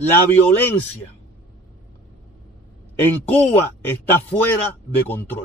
La violencia en Cuba está fuera de control.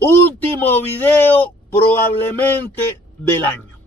Último video probablemente del año.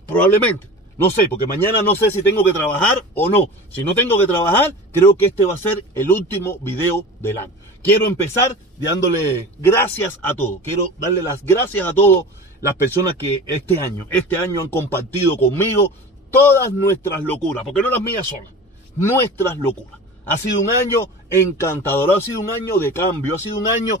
Probablemente. No sé, porque mañana no sé si tengo que trabajar o no. Si no tengo que trabajar, creo que este va a ser el último video del año. Quiero empezar dándole gracias a todos. Quiero darle las gracias a todas las personas que este año, este año han compartido conmigo todas nuestras locuras, porque no las mías solas, nuestras locuras. Ha sido un año encantador, ha sido un año de cambio, ha sido un año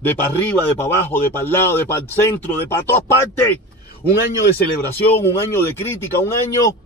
de para arriba, de para abajo, de para el lado, de para el centro, de para todas partes. Un año de celebración, un año de crítica, un año,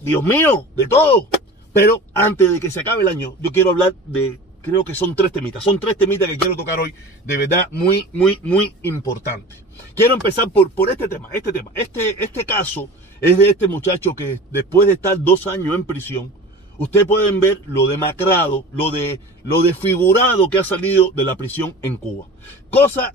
Dios mío, de todo. Pero antes de que se acabe el año, yo quiero hablar de, creo que son tres temitas, son tres temitas que quiero tocar hoy, de verdad muy, muy, muy importante. Quiero empezar por, por este tema, este tema. Este, este caso es de este muchacho que después de estar dos años en prisión, ustedes pueden ver lo demacrado, lo, de, lo desfigurado que ha salido de la prisión en Cuba. Cosa,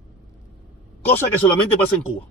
cosa que solamente pasa en Cuba.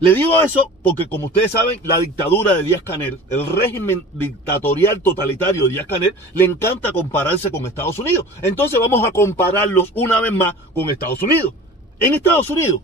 Le digo eso porque, como ustedes saben, la dictadura de Díaz Canel, el régimen dictatorial totalitario de Díaz Canel, le encanta compararse con Estados Unidos. Entonces vamos a compararlos una vez más con Estados Unidos. En Estados Unidos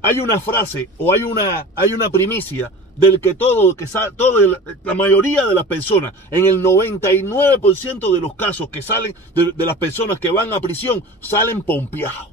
hay una frase o hay una, hay una primicia del que todo, que todo, la mayoría de las personas, en el 99% de los casos que salen, de, las personas que van a prisión, salen pompeados.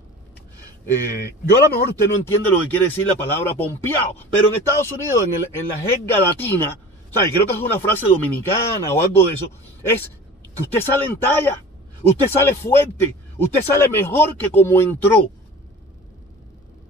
Eh, yo a lo mejor usted no entiende lo que quiere decir la palabra pompeado, pero en Estados Unidos, en, en la jerga latina, o creo que es una frase dominicana o algo de eso, es que usted sale en talla, usted sale fuerte, usted sale mejor que como entró.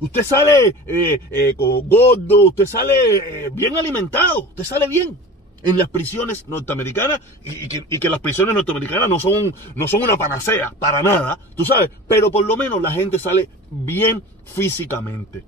Usted sale eh, eh, gordo, usted sale eh, bien alimentado, usted sale bien en las prisiones norteamericanas y, que, las prisiones norteamericanas no son, no son una panacea para nada, tú sabes, pero por lo menos la gente sale bien físicamente.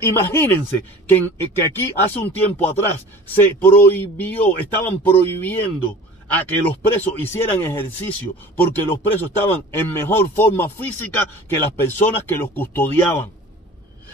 Imagínense que, que aquí hace un tiempo atrás se prohibió, estaban prohibiendo a que los presos hicieran ejercicio, porque los presos estaban en mejor forma física que las personas que los custodiaban.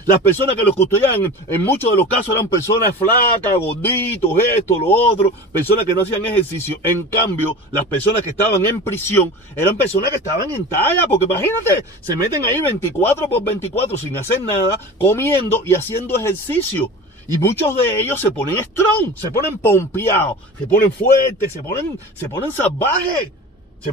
Las personas que los custodiaban en muchos de los casos eran personas flacas, gorditos, esto, lo otro, personas que no hacían ejercicio. En cambio, las personas que estaban en prisión eran personas que estaban en talla, porque imagínate, se meten ahí 24 por 24 sin hacer nada, comiendo y haciendo ejercicio. Y muchos de ellos se ponen strong, se ponen pompeados, se ponen fuertes, se ponen, se ponen salvajes. Se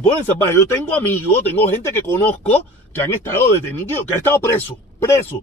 ponen salvajes. Yo tengo amigos, tengo gente que conozco que han estado detenidos, que han estado presos, presos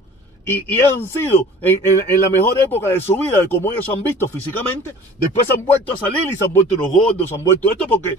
y, han sido en, la mejor época de su vida, de como ellos han visto físicamente, después han vuelto a salir y se han vuelto unos gordos, han vuelto esto porque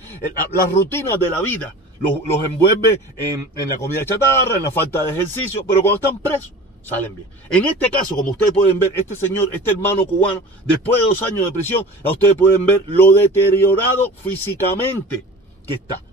las rutinas de la vida los, envuelve en, la comida chatarra, en la falta de ejercicio, pero cuando están presos, salen bien. En este caso, como ustedes pueden ver, este señor, este hermano cubano, después de dos años de prisión, a ustedes pueden ver lo deteriorado físicamente que está.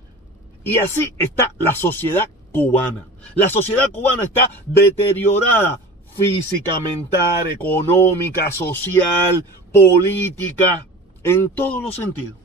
Y así está la sociedad cubana. La sociedad cubana está deteriorada física, mental, económica, social, política, en todos los sentidos.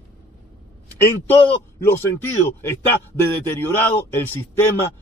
En todos los sentidos está de deteriorado el sistema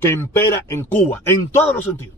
que impera en Cuba, en todos los sentidos.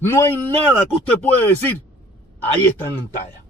No hay nada que usted pueda decir, ahí están en talla.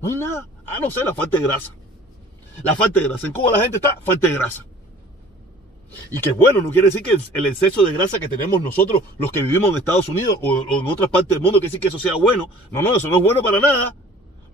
No hay nada, a no ser la falta de grasa. La falta de grasa. En Cuba la gente está falta de grasa. Y que bueno, no quiere decir que el exceso de grasa que tenemos nosotros, los que vivimos en Estados Unidos o, en otras partes del mundo, quiere decir que eso sea bueno. No, no, eso no es bueno para nada.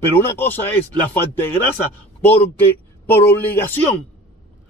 Pero una cosa es la falta de grasa porque por obligación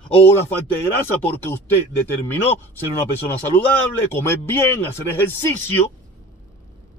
o la falta de grasa porque usted determinó ser una persona saludable, comer bien, hacer ejercicio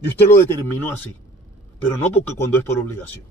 y usted lo determinó así. Pero no porque cuando es por obligación.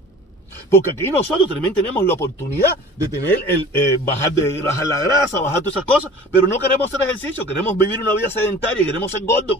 Porque aquí nosotros también tenemos la oportunidad de tener el eh, bajar de bajar la grasa, bajar todas esas cosas, pero no queremos hacer ejercicio, queremos vivir una vida sedentaria, queremos ser gordos.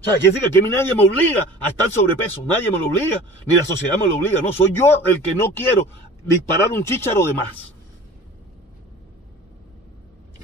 O sea, quiere decir que aquí nadie me obliga a estar sobrepeso, nadie me lo obliga, ni la sociedad me lo obliga, no, soy yo el que no quiero disparar un chícharo de más.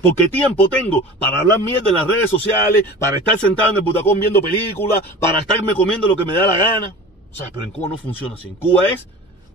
Porque tiempo tengo para hablar mierda en las redes sociales, para estar sentado en el butacón viendo películas, para estarme comiendo lo que me da la gana. O sea, pero en Cuba no funciona así. En Cuba es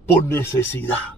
por necesidad.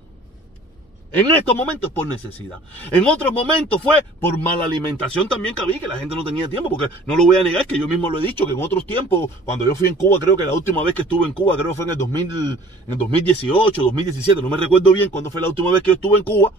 En estos momentos por necesidad. En otros momentos fue por mala alimentación también que había, que la gente no tenía tiempo, porque no lo voy a negar, que yo mismo lo he dicho, que en otros tiempos, cuando yo fui en Cuba, creo que la última vez que estuve en Cuba, creo fue en el, 2000, en 2018, 2017, no me recuerdo bien cuándo fue la última vez que yo estuve en Cuba,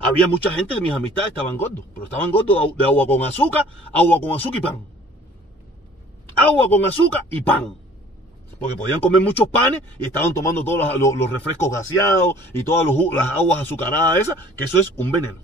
había mucha gente de mis amistades estaban gordos, pero estaban gordos de agua con azúcar, agua con azúcar y pan. Agua con azúcar y pan porque podían comer muchos panes y estaban tomando todos los, refrescos gaseados y todas las aguas azucaradas esas, que eso es un veneno.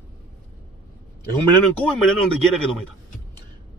Es un veneno en Cuba y un veneno donde quiera que lo meta.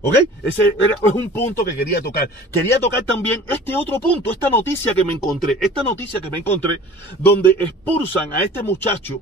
¿Ok? Ese es un punto que quería tocar. Quería tocar también este otro punto, esta noticia que me encontré. Esta noticia que me encontré donde expulsan a este muchacho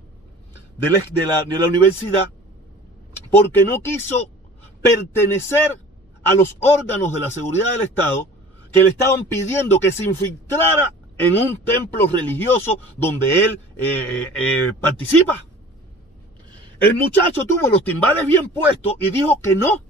de la, de la universidad porque no quiso pertenecer a los órganos de la seguridad del Estado que le estaban pidiendo que se infiltrara en un templo religioso donde él eh, eh, participa. El muchacho tuvo los timbales bien puestos y dijo que no.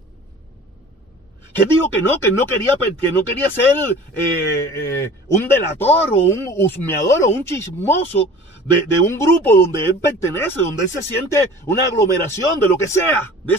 Que dijo que no, que no quería, que no quería ser eh, un delator o un husmeador o un chismoso de, un grupo donde él pertenece, donde él se siente una aglomeración de lo que sea. De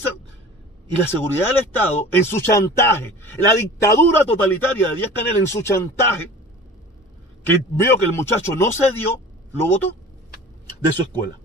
y la seguridad del Estado en su chantaje, la dictadura totalitaria de Díaz Canel en su chantaje, que vio que el muchacho no cedió, lo votó de su escuela.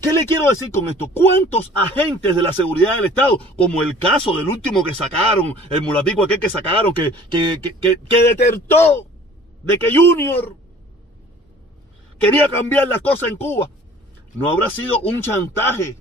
¿Qué le quiero decir con esto? ¿Cuántos agentes de la seguridad del Estado, como el caso del último que sacaron, el mulatico aquel que sacaron, que, que, que, que detertó de que Junior quería cambiar las cosas en Cuba, no habrá sido un chantaje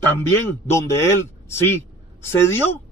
también donde él sí se dio.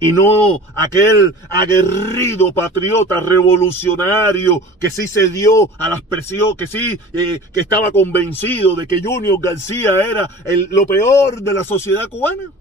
Y no aquel aguerrido patriota revolucionario que sí se dio a las presiones, que sí, eh, que estaba convencido de que Junior García era el, lo peor de la sociedad cubana.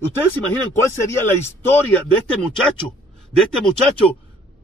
Ustedes se imaginan cuál sería la historia de este muchacho, de este muchacho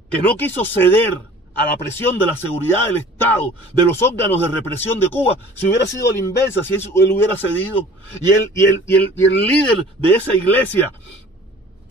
que no quiso ceder a la presión de la seguridad del Estado, de los órganos de represión de Cuba, si hubiera sido a la inversa, si él hubiera cedido. Y el, y y el, y el líder de esa iglesia,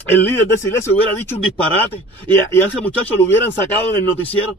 el líder de esa iglesia hubiera dicho un disparate y a, ese muchacho lo hubieran sacado en el noticiero,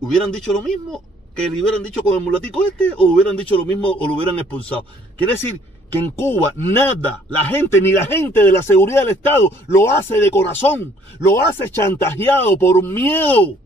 hubieran dicho lo mismo que le hubieran dicho con el mulatico este o hubieran dicho lo mismo o lo hubieran expulsado. Quiere decir que en Cuba nada, la gente ni la gente de la seguridad del Estado lo hace de corazón, lo hace chantajeado por miedo.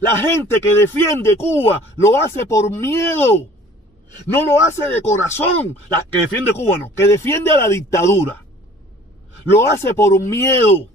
La gente que defiende Cuba lo hace por miedo. No lo hace de corazón. La que defiende Cuba no, que defiende a la dictadura. Lo hace por miedo.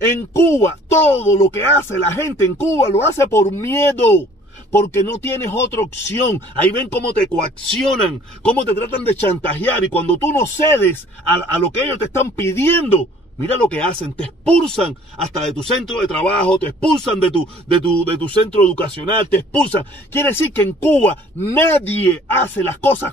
En Cuba, todo lo que hace la gente en Cuba lo hace por miedo. Porque no tienes otra opción. Ahí ven cómo te coaccionan, cómo te tratan de chantajear. Y cuando tú no cedes a, a lo que ellos te están pidiendo, Mira lo que hacen, te expulsan hasta de tu centro de trabajo, te expulsan de tu, de tu, de tu centro educacional, te expulsan. Quiere decir que en Cuba nadie hace las cosas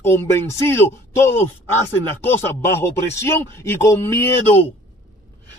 convencido, todos hacen las cosas bajo presión y con miedo.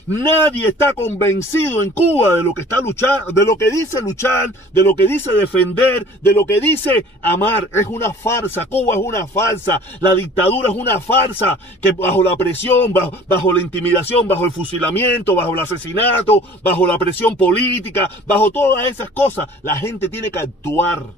Nadie está convencido en Cuba de lo que está luchando, de lo que dice luchar, de lo que dice defender, de lo que dice amar. Es una farsa. Cuba es una farsa. La dictadura es una farsa que bajo la presión, bajo la intimidación, bajo el fusilamiento, bajo el asesinato, bajo la presión política, bajo todas esas cosas, la gente tiene que actuar.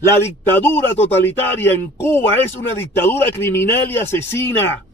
La dictadura totalitaria en Cuba es una dictadura criminal y asesina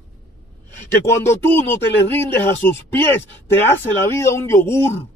que cuando tú no te le rindes a sus pies, te hace la vida un yogur.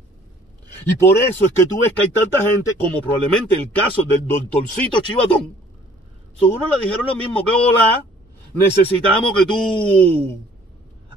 Y por eso es que tú ves que hay tanta gente, como probablemente el caso del doctorcito Chivatón. Seguro le dijeron lo mismo que hola, necesitamos que tú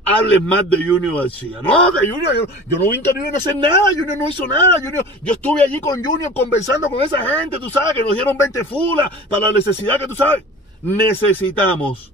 hables más de Junior García. No, que Junior, yo, no vi Junior hacer nada, Junior no hizo nada, Junior, yo estuve allí con Junior conversando con esa gente, tú sabes, que nos dieron 20 fulas para la necesidad que tú sabes. Necesitamos.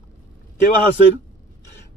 ¿Qué vas a hacer?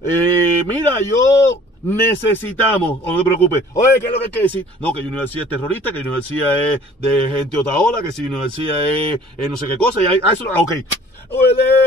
Eh, mira, yo necesitamos, o no te preocupes, oye, ¿qué es lo que hay que decir? No, que universidad es terrorista, que universidad es de gente otaola, que si universidad es, no sé qué cosa, y hay, ah, ah, ok. el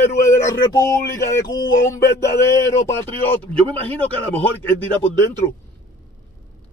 héroe de la República de Cuba, un verdadero patriota. Yo me imagino que a lo mejor él dirá por dentro.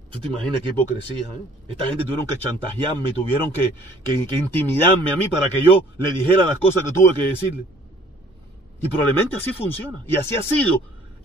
¿Tú te imaginas qué hipocresía? Eh? Esta gente tuvieron que chantajearme, tuvieron que intimidarme a mí para que yo le dijera las cosas que tuve que decirle. Y probablemente así funciona. Y así ha sido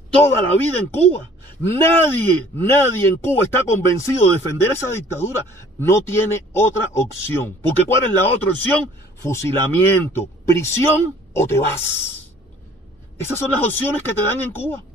toda la vida en Cuba. Nadie, nadie en Cuba está convencido de defender esa dictadura. No tiene otra opción. Porque ¿cuál es la otra opción? Fusilamiento, prisión o te vas. Esas son las opciones que te dan en Cuba.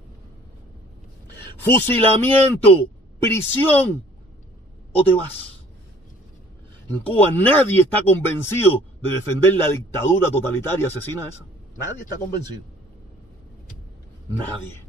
Fusilamiento, prisión o te vas. En Cuba nadie está convencido de defender la dictadura totalitaria asesina esa. Nadie está convencido. Nadie.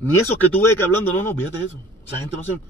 Ni esos que tú ves que hablando, no, no, fíjate eso. Esa gente no se...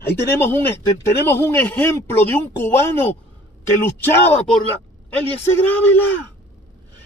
Ahí tenemos un, tenemos un ejemplo de un cubano que luchaba por la... Eliezer Ávila.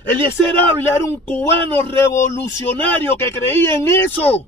Eliezer Ávila era un cubano revolucionario que creía en eso.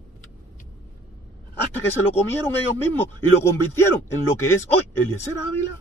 Hasta que se lo comieron ellos mismos y lo convirtieron en lo que es hoy Eliezer Ávila.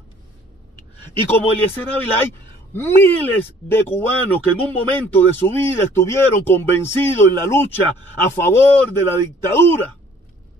Y como Eliezer Ávila hay miles de cubanos que en un momento de su vida estuvieron convencidos en la lucha a favor de la dictadura.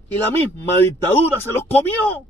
Y la misma dictadura se los comió.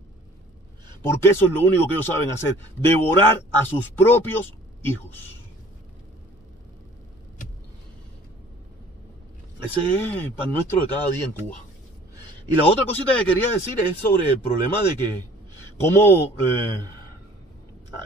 Porque eso es lo único que ellos saben hacer, devorar a sus propios hijos. Ese es el pan nuestro de cada día en Cuba. Y la otra cosita que quería decir es sobre el problema de que, cómo, eh,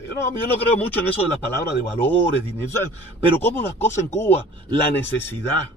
yo, no, yo no creo mucho en eso de las palabras de valores, dinero, pero cómo las cosas en Cuba, la necesidad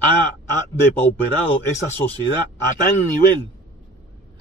ha, ha depauperado esa sociedad a tal nivel,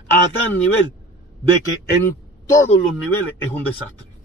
a tal nivel, de que en todos los niveles es un desastre.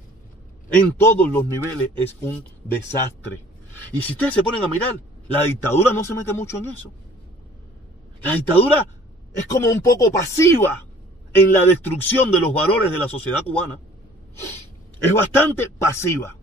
En todos los niveles es un desastre. Y si ustedes se ponen a mirar, la dictadura no se mete mucho en eso. La dictadura es como un poco pasiva en la destrucción de los valores de la sociedad cubana. Es bastante pasiva.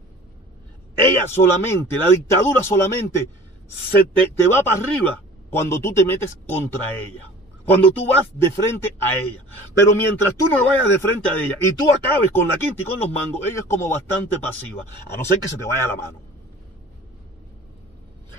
Ella solamente, la dictadura solamente se te, te va para arriba cuando tú te metes contra ella. Cuando tú vas de frente a ella. Pero mientras tú no vayas de frente a ella y tú acabes con la quinta y con los mangos, ella es como bastante pasiva. A no ser que se te vaya la mano.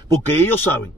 Porque ellos saben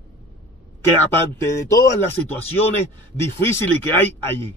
que aparte de todas las situaciones difíciles que hay allí,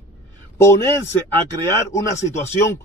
ponerse a crear una situación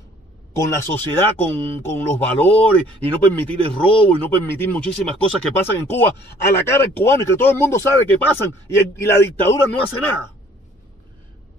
con la sociedad, con, los valores, y no permitir el robo, y no permitir muchísimas cosas que pasan en Cuba, a la cara del cubano, y que todo el mundo sabe que pasan, y, la dictadura no hace nada.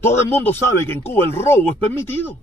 Todo el mundo sabe que en Cuba el robo es permitido.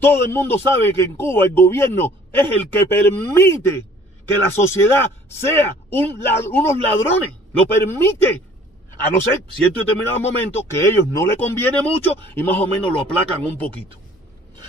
Todo el mundo sabe que en Cuba el gobierno es el que permite que la sociedad sea un, unos ladrones. Lo permite. A no ser cierto y determinado momento que a ellos no le conviene mucho y más o menos lo aplacan un poquito.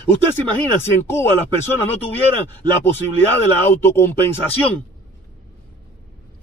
Usted se imagina si en Cuba las personas no tuvieran la posibilidad de la autocompensación.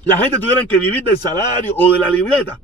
La gente tuviera que vivir del salario o de la libreta.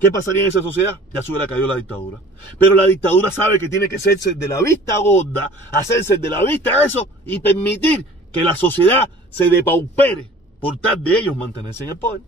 ¿Qué pasaría en esa sociedad? Ya se hubiera caído la dictadura. Pero la dictadura sabe que tiene que hacerse de la vista gorda, hacerse de la vista eso y permitir que la sociedad se depaupere por tal de ellos mantenerse en el poder.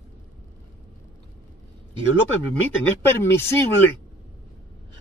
Y ellos lo permiten, es permisible.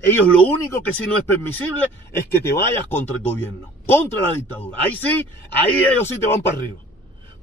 Ellos lo único que sí no es permisible es que te vayas contra el gobierno, contra la dictadura. Ahí sí, ahí ellos sí te van para arriba.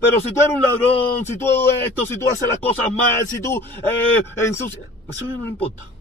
Pero si tú eres un ladrón, si tú esto, si tú haces las cosas mal, si tú eh, ensucias, eso no importa.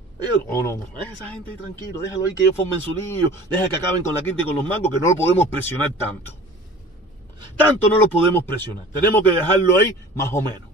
oh, no, no, esa gente ahí tranquilo, déjalo ahí que ellos formen su lío, deja que acaben con la quinta y con los mangos, que no lo podemos presionar tanto. Tanto no lo podemos presionar. Tenemos que dejarlo ahí más o menos.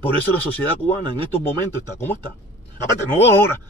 Por eso la sociedad cubana en estos momentos está como está. Aparte, no ahora,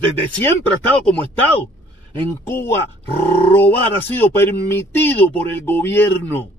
desde siempre ha estado como estado. En Cuba robar ha sido permitido por el gobierno.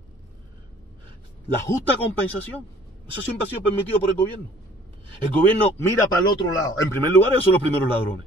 La justa compensación, eso siempre ha sido permitido por el gobierno. El gobierno mira para el otro lado. En primer lugar, ellos son los primeros ladrones.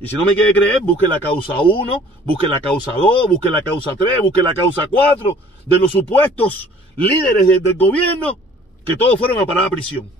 Y si no me quiere creer, busque la causa 1, busque la causa 2, busque la causa 3, busque la causa 4 de los supuestos líderes del gobierno que todos fueron a parar a prisión.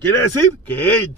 Quiere decir que,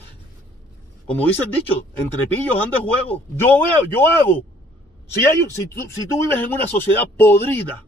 como dice el dicho, entre pillos anda juego. Yo veo, yo hago. Si, hay, si, tú, si tú vives en una sociedad podrida,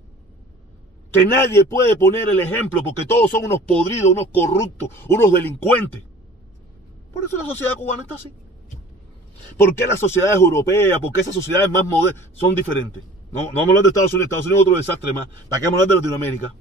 que nadie puede poner el ejemplo porque todos son unos podridos, unos corruptos, unos delincuentes. Por eso la sociedad cubana está así. ¿Por qué las sociedades europeas, por qué esas sociedades más modernas son diferentes? No, no vamos a hablar de Estados Unidos, Estados Unidos es otro desastre más. ¿Para qué vamos a hablar de Latinoamérica?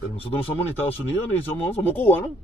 Pero nosotros no somos ni Estados Unidos ni somos, somos Cuba, ¿no?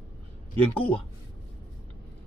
Y en Cuba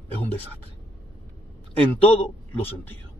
es un desastre. En todos los sentidos.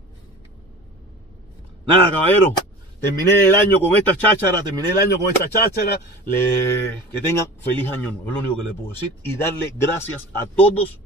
Nada, caballero. Terminé el año con esta cháchara, terminé el año con esta cháchara. Que tengan feliz año nuevo, es lo único que le puedo decir. Y darle gracias a todos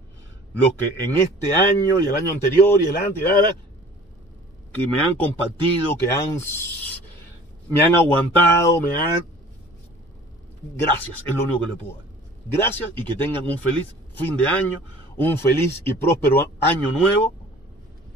los que en este año y el año anterior y el antes, que me han compartido, que han, me han aguantado, me han... Gracias, es lo único que le puedo dar. Gracias y que tengan un feliz fin de año, un feliz y próspero año nuevo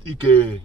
y que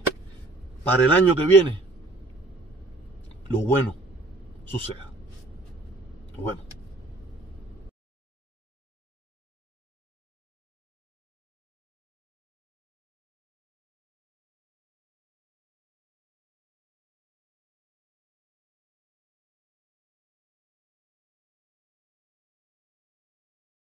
para el año que viene lo bueno suceda. Nos vemos.